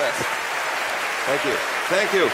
best. Thank you. Thank you.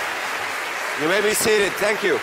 You may be seated. Thank you.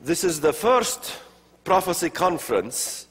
This is the first prophecy conference.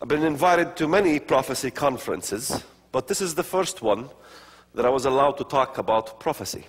I've been invited to many prophecy conferences, but this is the first one that I was allowed to talk about prophecy.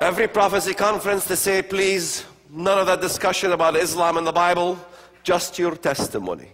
Every prophecy conference, they say, please, none of that discussion about Islam and the Bible, just your testimony.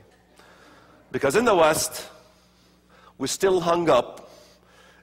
Because in the West, we still hung up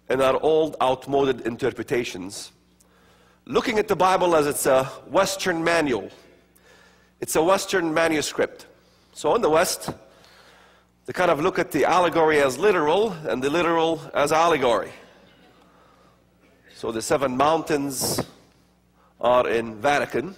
in our old, outmoded interpretations, looking at the Bible as it's a Western manual. It's a Western manuscript. So in the West, they kind of look at the allegory as literal and the literal as allegory. So the seven mountains are in Vatican.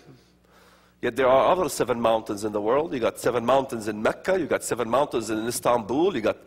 Yet there are other seven mountains in the world. You got seven mountains in Mecca, you got seven mountains in Istanbul, you got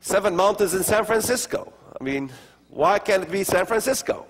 seven mountains in San Francisco. I mean, why can't it be San Francisco?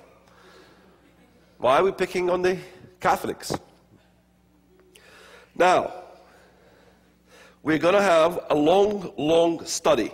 Why are we picking on the Catholics? Now, we're going to have a long, long study.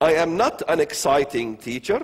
I am not an exciting teacher.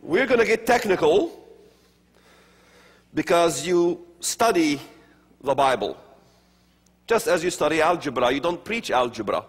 We're going to get technical because you study the Bible. Just as you study algebra, you don't preach algebra.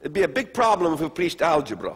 It'd be a big problem if we preached algebra.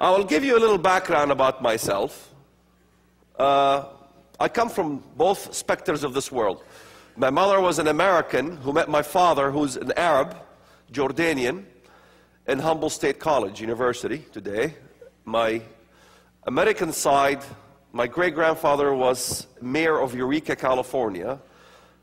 I will give you a little background about myself. Uh, I come from both specters of this world. My mother was an American who met my father, who's an Arab, Jordanian, in Humboldt State College, University today. My American side, my great grandfather was mayor of Eureka, California.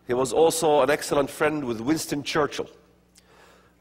He was also an excellent friend with Winston Churchill.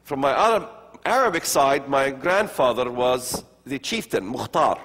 From my other Arabic side, my grandfather was the chieftain, Mukhtar,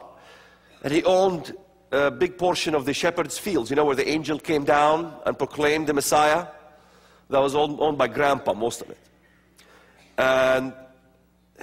and he owned a big portion of the shepherd's fields, you know, where the angel came down and proclaimed the Messiah. That was owned by Grandpa, most of it. And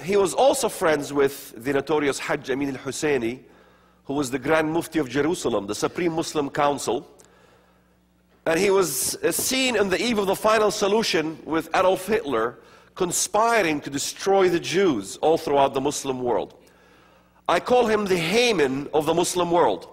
he was also friends with the notorious Hajj Amin al Husseini, who was the Grand Mufti of Jerusalem, the Supreme Muslim Council. And he was uh, seen on the eve of the final solution with Adolf Hitler conspiring to destroy the Jews all throughout the Muslim world. I call him the Haman of the Muslim world.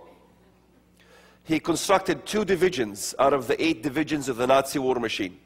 He constructed two divisions out of the eight divisions of the Nazi war machine.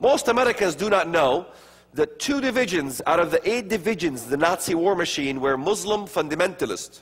Most Americans do not know that two divisions out of the eight divisions, of the Nazi war machine, were Muslim fundamentalists.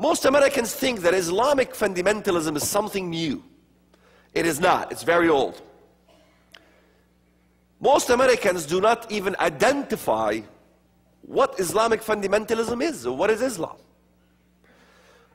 Most Americans think that Islamic fundamentalism is something new. It is not, it's very old. Most Americans do not even identify what Islamic fundamentalism is or what is Islam.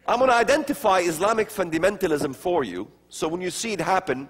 I'm going to identify Islamic fundamentalism for you so when you see it happen,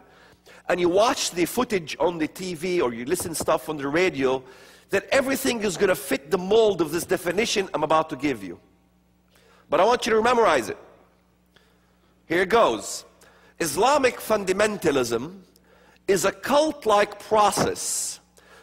and you watch the footage on the TV or you listen stuff on the radio, that everything is going to fit the mold of this definition I'm about to give you. But I want you to memorize it. Here it goes. Islamic fundamentalism is a cult-like process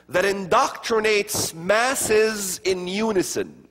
that indoctrinates masses in unison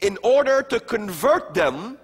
in order to convert them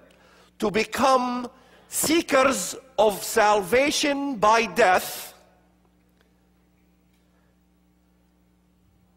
to become seekers of salvation by death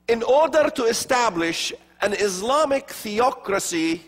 in order to establish an Islamic theocracy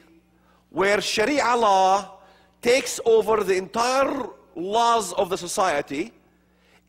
where Sharia law takes over the entire laws of the society,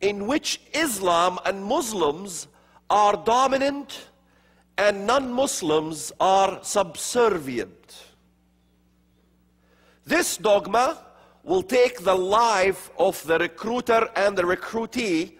in which Islam and Muslims are dominant and non Muslims are subservient. This dogma will take the life of the recruiter and the recruitee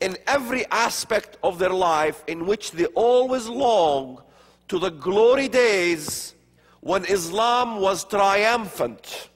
in every aspect of their life in which they always long to the glory days when Islam was triumphant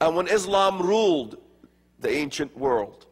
and when Islam ruled the ancient world.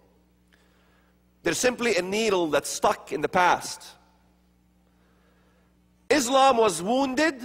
There's simply a needle that's stuck in the past. Islam was wounded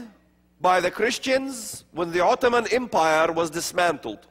by the Christians when the Ottoman Empire was dismantled.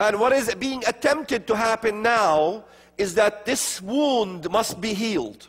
And what is being attempted to happen now is that this wound must be healed.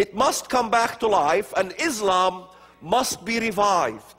It must come back to life, and Islam must be revived.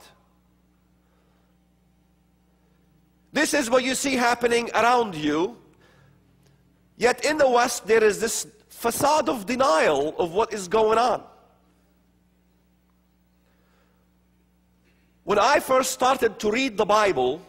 This is what you see happening around you. Yet in the West, there is this facade of denial of what is going on. When I first started to read the Bible,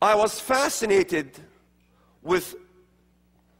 I was fascinated with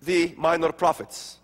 the minor prophets.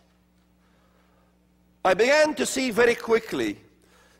I began to see very quickly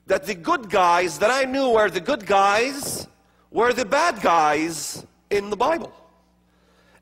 that the good guys that I knew were the good guys were the bad guys in the Bible.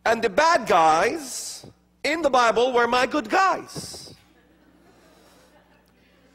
And the bad guys in the Bible were my good guys.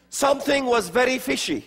Something was very fishy.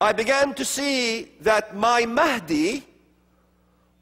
I began to see that my Mahdi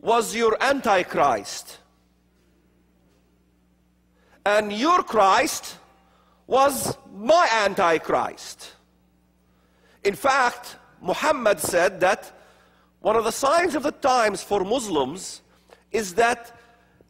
was your Antichrist. And your Christ was my Antichrist. In fact, Muhammad said that one of the signs of the times for Muslims is that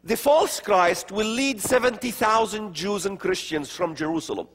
the false Christ will lead 70,000 Jews and Christians from Jerusalem.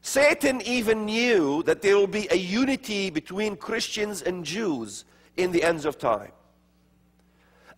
Satan even knew that there will be a unity between Christians and Jews in the ends of time.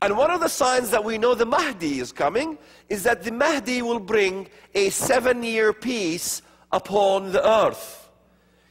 And one of the signs that we know the Mahdi is coming is that the Mahdi will bring a seven year peace upon the earth.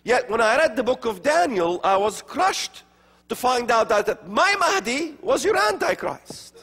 Yet when I read the book of Daniel, I was crushed to find out that, my Mahdi was your Antichrist.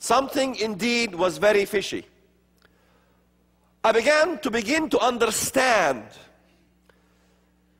Something indeed was very fishy. I began to begin to understand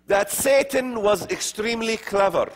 that Satan was extremely clever.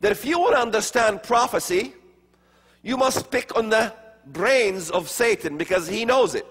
That if you want to understand prophecy, you must pick on the brains of Satan because he knows it.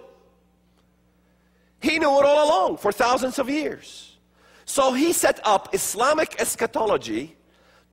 He knew it all along for thousands of years. So he set up Islamic eschatology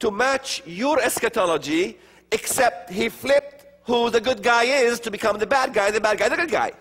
to match your eschatology, except he flipped who the good guy is to become the bad guy, the bad guy, the good guy.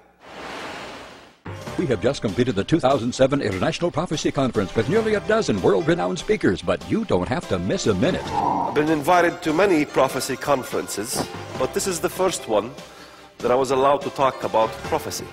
We have just completed the 2007 International Prophecy Conference with nearly a dozen world-renowned speakers, but you don't have to miss a minute. I've been invited to many prophecy conferences, but this is the first one that I was allowed to talk about prophecy.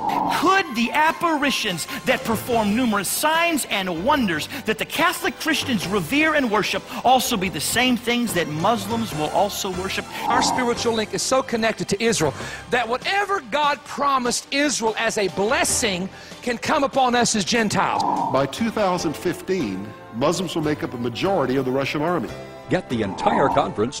Could the apparitions that perform numerous signs and wonders that the Catholic Christians revere and worship also be the same things that Muslims will also worship? Our spiritual link is so connected to Israel that whatever God promised Israel as a blessing can come upon us as Gentiles. By 2015, Muslims will make up a majority of the Russian army. Get the entire conference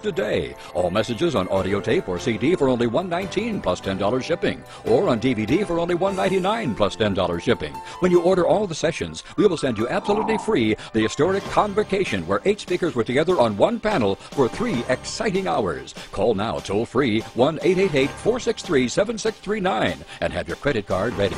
today. All messages on audio tape or CD for only $119 plus $10 shipping, or on DVD for only $199 plus $10 shipping. When you order all the sessions, we will send you absolutely free the historic convocation where eight speakers were together on one panel for three exciting hours. Call now toll free 1 888 463 7639 and have your credit card ready.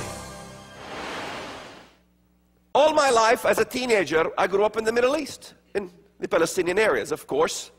All my life as a teenager, I grew up in the Middle East, in the Palestinian areas, of course.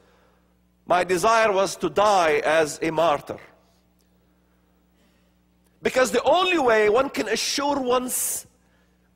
My desire was to die as a martyr. Because the only way one can assure one's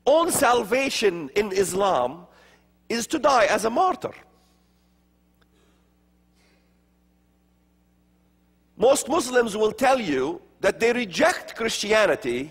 own salvation in Islam is to die as a martyr. Most Muslims will tell you that they reject Christianity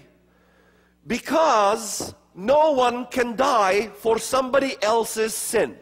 because no one can die for somebody else's sin.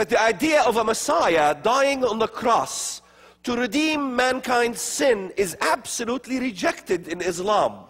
That the idea of a Messiah dying on the cross to redeem mankind's sin is absolutely rejected in Islam.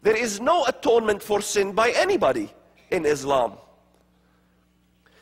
There is no atonement for sin by anybody in Islam.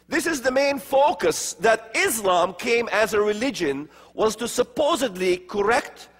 This is the main focus that Islam came as a religion was to supposedly correct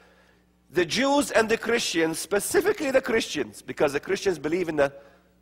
the Jews and the Christians, specifically the Christians, because the Christians believe in the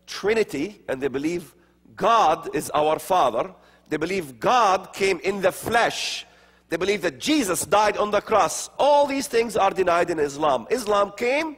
Trinity and they believe God is our Father. They believe God came in the flesh. They believe that Jesus died on the cross. All these things are denied in Islam. Islam came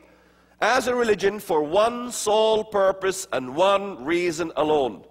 as a religion for one sole purpose and one reason alone.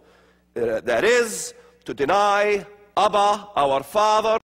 Uh, that is to deny Abba, our Father,